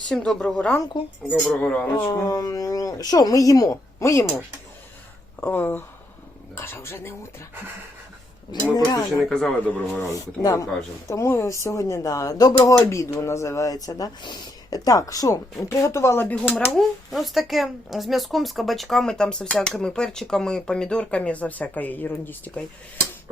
Усім доброго ранку. Доброго раночку. Ем, Що, ми їмо? Ми їмо. О, Каже, вже не утро. Вже Ми не просто рано. ще не казали доброго ранку, тому Да. ми кажемо. Тому сьогодні, да. Доброго обіду називається, да? Так, що, приготувала бігом рагу, ось таке, з м'язком, з кабачками, там, з всякими перчиками, помідорками, за всякою ерундістикою.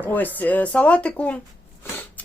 Ось, е, салатику,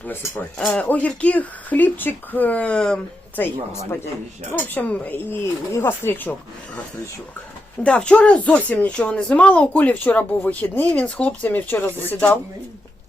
Насипай. Е, огірки, хлібчик, е, цей, На, господи. Галя, приїжджай. Ну, в общем, і, і гастрячок. Гастричок. Да, вчора зовсім нічого не знімала. У Колі вчора був вихідний, він з хлопцями вчора засідав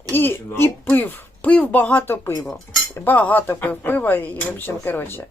і, Засідав. і пив. Пив багато пива. Багато пив пива і, в общем, коротше.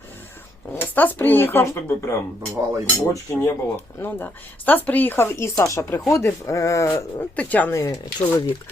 Стас Ну, не приїхав. то, чтобы прям Бывало и бочки не было. Ну да. Стас приїхав і Саша приходив, е, Тетяни чоловік.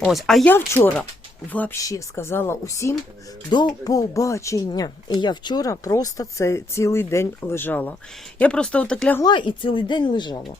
Ось. А я вчора взагалі сказала усім до побачення. І я вчора просто це цілий день лежала. Я просто отак лягла і цілий день лежала.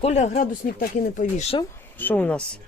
Коля градусник так і не повішав. Що у нас?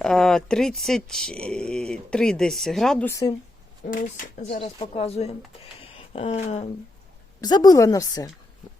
Е, 33 десь градуси. Ось зараз показуємо. Е, Забила на все.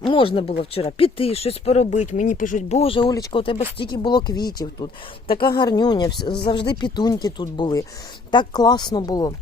Можна було вчора піти, щось поробити. Мені пишуть, Боже, Олечка, у тебе стільки було квітів тут. Така гарнюня, завжди пітуньки тут були. Так класно було.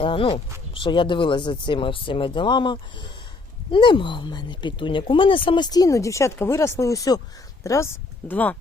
Е, ну, що я дивилася за цими всіми ділами. Нема в мене пітуньок. У мене самостійно дівчатка виросли усьо. Раз, два.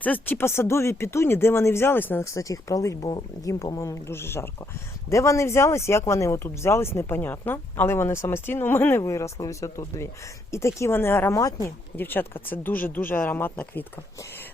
Це типа садові пітуні, де вони взялись, треба, кстати, їх пролить, бо їм, по-моєму, дуже жарко. Де вони взялись, як вони отут взялись, непонятно. Але вони самостійно у мене виросли ось тут дві. І такі вони ароматні. Дівчатка, це дуже-дуже ароматна квітка.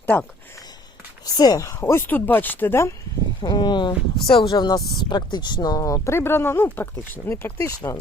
Так, все, ось тут бачите, да? Все вже в нас практично прибрано. Ну, практично, не практично.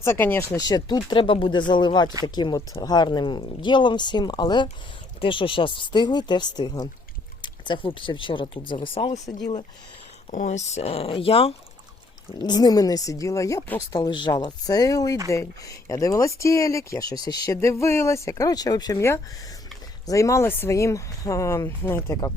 Це, звісно, ще тут треба буде заливати таким от гарним ділом всім, але те, що зараз встигли, те встигли. Це хлопці вчора тут зависали, сиділи. Ось е, я з ними не сиділа, я просто лежала цілий день. Я дивилась телек, я щось ще дивилася. Коротше, в общем, я займалася своїм, е, знаєте, як,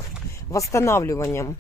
восстанавливанням.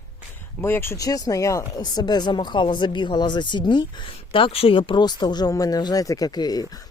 Бо, якщо чесно, я себе замахала, забігала за ці дні, так що я просто вже у мене, знаєте, як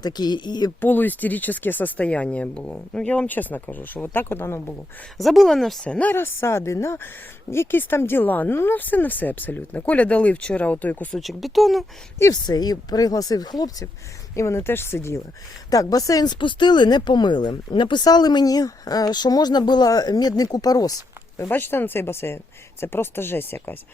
таке полуістеричне состояние було. Ну, я вам чесно кажу, що от так от воно було. Забила на все, на розсади, на якісь там діла, ну на все, на все абсолютно. Коля дали вчора отой кусочок бетону і все. І пригласив хлопців, і вони теж сиділи. Так, басейн спустили, не помили. Написали мені, е, що можна було медний купорос. Ви бачите на цей басейн? Це просто жесть якась.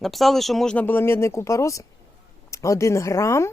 Написали, що можна було медний купорос 1 грам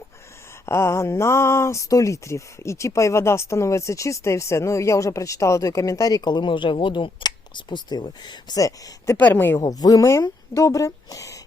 на 100 літрів. І типа і вода становиться чиста, і все. Ну, я вже прочитала той коментарій, коли ми вже воду спустили. Все. Тепер ми його вимиємо добре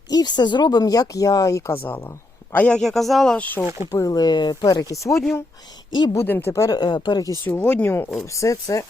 і все зробимо, як я і казала. А як я казала, що купили перекись водню, і будемо тепер е, перекисю водню е, все це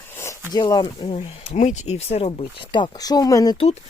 діло мить і все робити. Так, що в мене тут?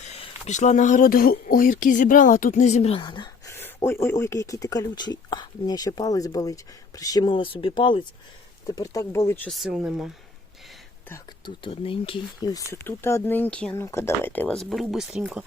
Пішла на город, огірки зібрала, а тут не зібрала. Да? Ой, ой, ой, який ти колючий. А, мене ще палець болить. Прищемила собі палець. Тепер так болить, що сил нема. Так, тут одненький. І ось тут одненький. Ну-ка, давайте я вас беру бистренько.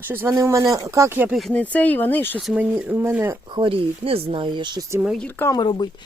Щось вони у мене, як я б їх не цей, вони щось у мене, у мене хворіють. Не знаю, я що з цими огірками робити.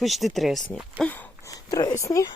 Хоч ти тресні. Тресні.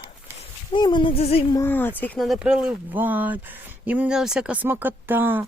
Ними треба займатися, їх треба проливати, їм треба всяка смакота.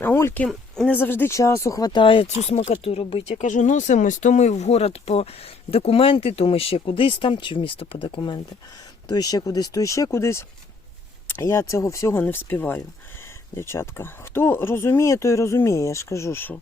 А Ольки не завжди часу вистачає цю смакоту робити. Я кажу, носимось, то ми в город по документи, то ми ще кудись там, чи в місто по документи, то ще кудись, то ще кудись. Я цього всього не вспіваю, дівчатка. Хто розуміє, той розуміє. Я ж кажу, що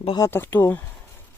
багато хто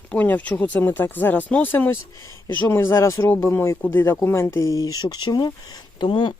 поняв, чого це ми так зараз носимось, і що ми зараз робимо, і куди документи, і що к чому. Тому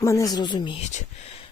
мене зрозуміють,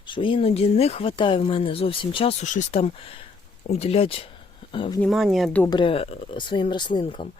що іноді не вистачає в мене зовсім часу щось там уділяти е, внимання добре е, своїм рослинкам.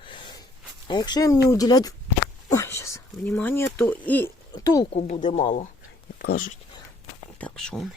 А якщо їм не уділяти ой, щас, внимання, то і толку буде мало, як кажуть. Так, що вони?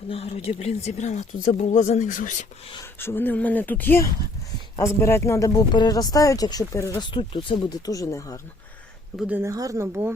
По нагороді, блін, зібрала, тут забула за них зовсім, що вони в мене тут є. А збирати треба, бо переростають. Якщо переростуть, то це буде дуже негарно. Буде негарно, бо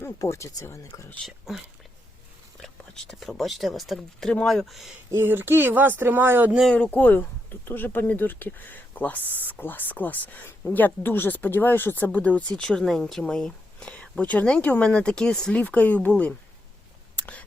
ну, портяться вони, коротше. Ой, блін, пробачте. Пробачте, я вас так тримаю. І гірки, і вас тримаю однією рукою. Тут дуже помідорки. Клас, клас, клас. Я дуже сподіваюся, що це буде оці чорненькі мої. Бо чорненькі у мене такі слівкою були.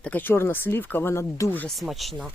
Така чорна слівка, вона дуже смачна.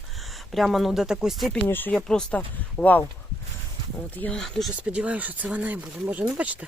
Прямо ну, до такої степені, що я просто вау. От я дуже сподіваюся, що це вона і буде. Ну бачите,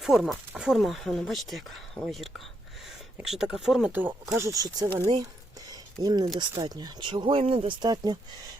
форма. Форма, воно, бачите, яка озірка. Якщо така форма, то кажуть, що це вони. Їм недостатньо. Чого їм недостатньо?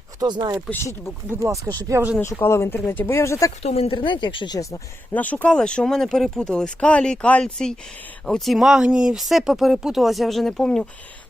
Хто знає, пишіть, будь ласка, щоб я вже не шукала в інтернеті. Бо я вже так в тому інтернеті, якщо чесно, нашукала, що у мене перепутались калій, кальцій, оці магнії, все поперепуталося, я вже не пам'ятаю,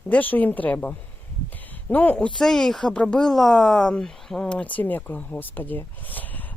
де що їм треба. Ну, оце я їх обробила цим як, господі,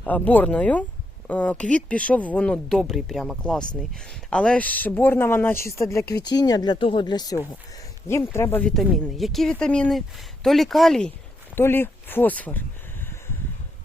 е, борною. Е, Квіт пішов, воно добрий, прямо класний. Але ж борна вона чисто для квітіння, для того, для сього. Їм треба вітаміни. Які вітаміни? То лі калій, то лі фосфор.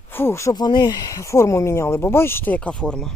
Фу, щоб вони форму міняли, бо бачите, яка форма.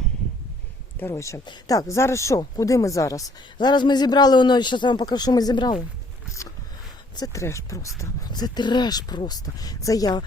Коротше. Так, зараз що? Куди ми зараз? Зараз ми зібрали, воно, зараз я вам покажу, що ми зібрали. Це треш просто. Це треш просто. Це я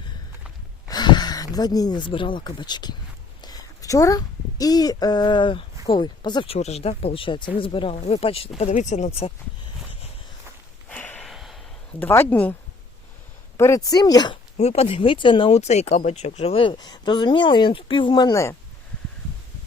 два дні не збирала кабачки. Вчора і е, коли? Позавчора ж, да, виходить, не збирала. Ви бачите, подивіться на це. Два дні. Перед цим я, ви подивіться на оцей кабачок. Ви розуміли, він впів мене.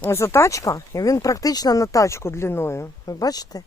Ось тачка, і він практично на тачку длиною. Ви бачите?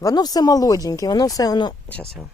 Воно все молоденьке, воно все воно. Зараз я вам.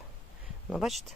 Ну, бачите?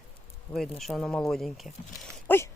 Видно, що воно молоденьке. Ой,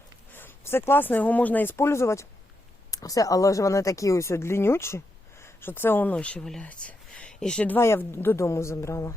все класно, його можна використовувати. Все, але ж вони такі ось длиннючі, що це воно ще валяється. І ще два я додому забрала.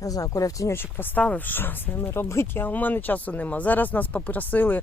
Я знаю, Коля в тіньочок поставив, що з ними робити, а у мене часу нема. Зараз нас попросили,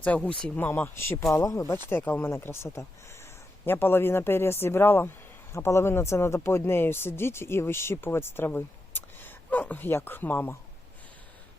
це гусі мама щипала. Ви бачите, яка у мене красота. Я половину перець зібрала, а половину це треба під нею сидіти і вищипувати з трави. Ну, як мама.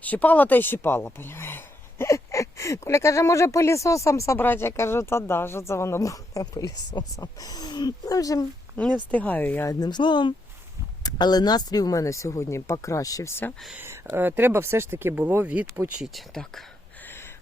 Щипала та й щипала, понімаєш. Коля каже, може пилісосом собрати? Я кажу, та да, що це воно буде пилісосом. В общем, не встигаю я одним словом. Але настрій у мене сьогодні покращився. Е, Треба все ж таки було відпочити. Так.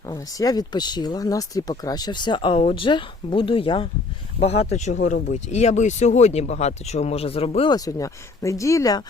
Ось я відпочила, настрій покращився, а отже, буду я багато чого робити. І я би сьогодні багато чого може зробила. Сьогодні неділя,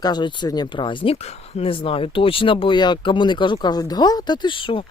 кажуть, сьогодні праздник. Не знаю точно, бо я кому не кажу, кажуть, да, та ти що?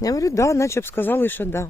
Я говорю, да, наче б сказали, що да.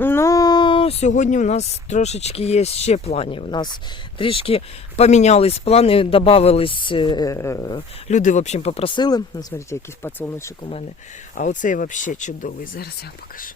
Ну, сьогодні у нас трошечки є ще планів. У нас трішки помінялись плани, додавались. е, Люди, в общем, попросили. Ну, смотрите, якийсь поцілуночок у мене. А оцей взагалі чудовий. Зараз я вам покажу.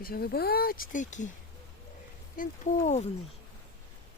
Ось ви бачите, який. Він повний.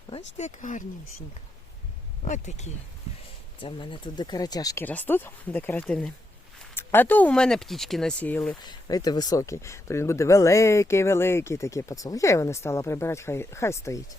Бачите, як гарнісінько. Ось такі. Це в мене тут декоратяшки ростуть, декоративні. А то у мене птічки насіяли. Знаєте, високий. То він буде великий, великий такий поцілунок. Я його не стала прибирати, хай, хай стоїть.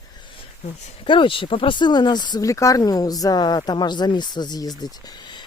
Коротше, попросили нас в лікарню за там аж за місто з'їздити.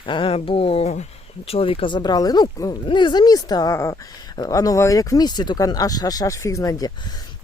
Е, Бо чоловіка забрали, ну, не за місто, а воно як в місті, тільки аж аж аж фіг знайде.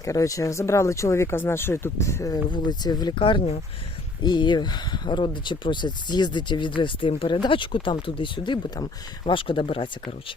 Коротше, забрали чоловіка з нашої тут е, вулиці в лікарню. І родичі просять з'їздити, відвести їм передачку там туди-сюди, бо там важко добиратися. Коротше.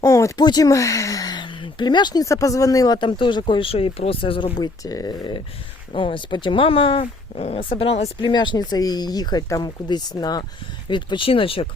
От, потім е, племяшниця позвонила, там теж кое-що їй просить зробити. Е, Ось, потім мама е, собралась з племяшницею їхати там кудись на відпочиночок.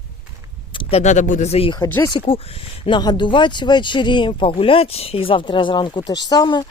Та треба буде заїхати Джесіку, нагодувати ввечері, погуляти. І завтра зранку те ж саме.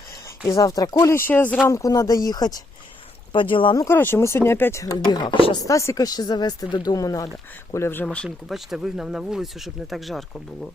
І завтра Колі ще зранку треба їхати по ділам. Ну, коротше, ми сьогодні опять в бігах. Зараз Стасіка ще завести додому треба. Коля вже машинку, бачите, вигнав на вулицю, щоб не так жарко було.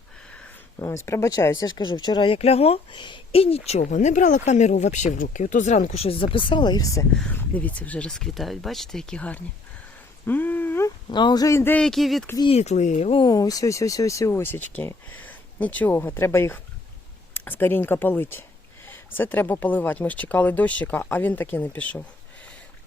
Ось, пробачаюсь, я ж кажу, вчора як лягла і нічого, не брала камеру взагалі в руки. Ото зранку щось записала і все. Дивіться, вже розквітають, бачите, які гарні. М, А вже і деякі відквітли. Ось ось ось ось осічки. Нічого, треба їх скоренько полити. Все треба поливати. Ми ж чекали дощика, а він таки не пішов.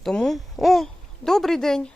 Тому, о, добрий день.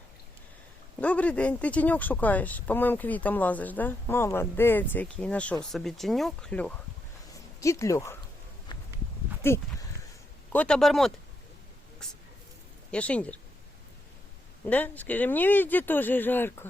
Добрий день. Ти тіньок шукаєш, по моїм квітам лазиш, да? Молодець який. Нашов собі тіньок, льох. Кіт льох. Ти. Кот обормот. Кс. Я шиндер. Да? Скажи, мне везде тоже жарко.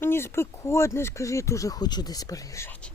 Мені спекотно, скажи, я теж хочу десь полежати.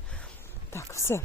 Так, все.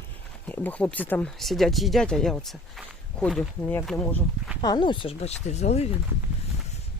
Бо хлопці там сидять, їдять, а я оце ходю, ніяк не можу. А, ну все ж, бачите, взяли він.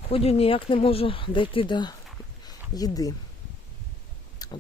Ходю, ніяк не можу дійти до їди.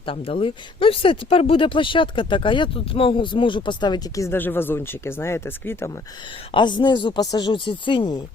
Там дали. Ну і все, тепер буде площадка така. Я тут можу, зможу поставити якісь даже вазончики, знаєте, з квітами. А знизу посажу ці цинії.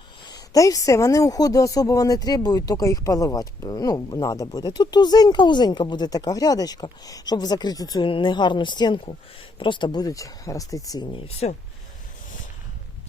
Та й все, вони уходу особого не требують, тільки їх поливати. Ну, треба буде. Тут узенька-узенька буде така грядочка, щоб закрити цю негарну стінку. Просто будуть рости цинії. Все.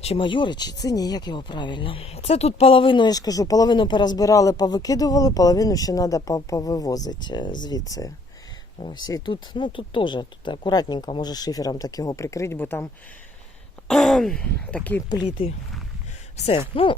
Чи майори, чи цині, як його правильно. Це тут половину, я ж кажу, половину порозбирали, повикидували, половину ще треба повивозити е, звідси. Ось, і тут, ну тут теж тут акуратненько, може шифером так його прикрити, бо там такі пліти. Все, ну,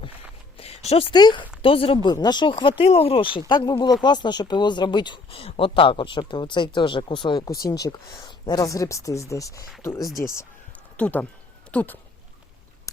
що встиг, то зробив. На що хватило грошей, так би було класно, щоб його зробити отак, от, щоб оцей теж кусінчик розгребсти здесь. Тут, тут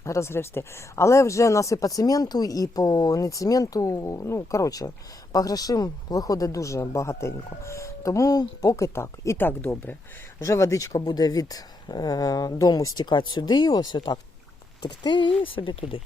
розгребсти. Але вже насипа цементу і по не цементу, ну, коротше, по грошим виходить дуже багатенько. Тому поки так. І так добре. Вже водичка буде від е, дому стікати сюди, ось отак текти і собі туди.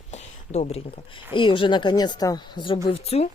Добренько. І вже наконець-то зробив цю.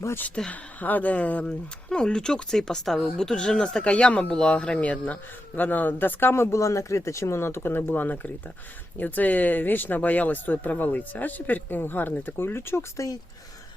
Бачите, а де, ну, лючок цей поставив, бо тут же в нас така яма була огромедна. Вона досками була накрита, чим вона тільки не була накрита. І оце вічно боялась той провалитися. А тепер гарний такий лючок стоїть.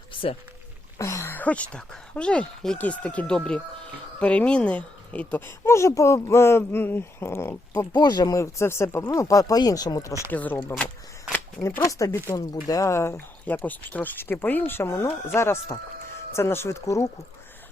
Все. Хоч так. Вже якісь такі добрі переміни. І то. Може, по, е, по- позже ми це все ну, по- по-іншому трошки зробимо. Не просто бетон буде, а якось трошечки по-іншому. Ну, зараз так. Це на швидку руку,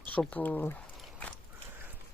щоб е,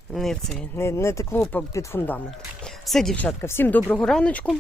не, це, не, не текло під фундамент. Все, дівчатка, всім доброго раночку.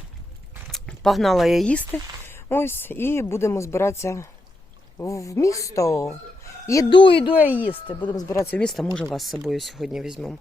Погнала я їсти. Ось, і будемо збиратися в місто. Іду, іду я їсти. Будемо збиратися в місто. Може, вас з собою сьогодні візьмемо.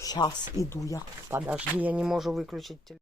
Сейчас иду я. Подожди, я не можу виключити телефон.